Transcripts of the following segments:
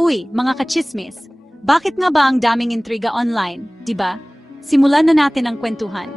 Uy, mga kachismis, bakit nga ba ang daming intriga online, di ba? Simulan na natin ang kwentuhan.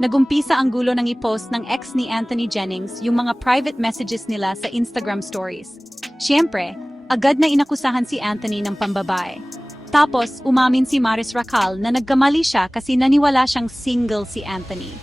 Nagumpisa ang gulo ng i-post ng ex ni Anthony Jennings yung mga private messages nila sa Instagram stories. Siyempre, agad na inakusahan si Anthony ng pambabae. Tapos, umamin si Maris Racal na nagkamali siya kasi naniwala siyang single si Anthony.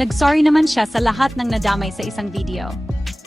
Nagsorry naman siya sa lahat ng nadamay sa isang video.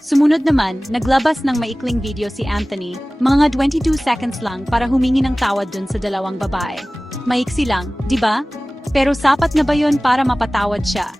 Sumunod naman, naglabas ng maikling video si Anthony, mga 22 seconds lang para humingi ng tawad dun sa dalawang babae. Maiksi lang, di ba? Pero sapat na ba yon para mapatawad siya?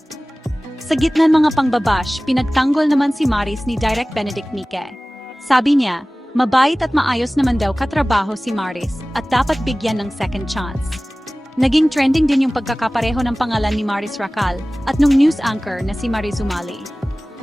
Sa gitna ng mga pangbabash, pinagtanggol naman si Maris ni Direk Benedict Mike. Sabi niya, mabait at maayos naman daw katrabaho si Maris at dapat bigyan ng second chance. Naging trending din yung pagkakapareho ng pangalan ni Maris Racal at nung news anchor na si Maris Umali.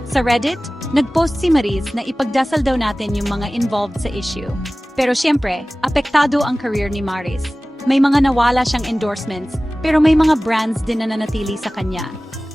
Sa Reddit, nagpost si Maris na ipagdasal daw natin yung mga involved sa issue. Pero syempre, apektado ang career ni Maris. May mga nawala siyang endorsements, pero may mga brands din na nanatili sa kanya.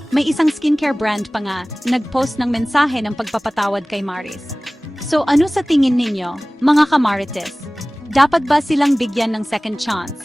May isang skincare brand pa nga, nagpost ng mensahe ng pagpapatawad kay Maris. So ano sa tingin ninyo, mga kamarites? Dapat ba silang bigyan ng second chance?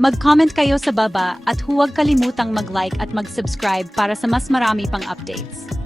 Mag-comment kayo sa baba at huwag kalimutang mag-like at mag-subscribe para sa mas marami pang updates.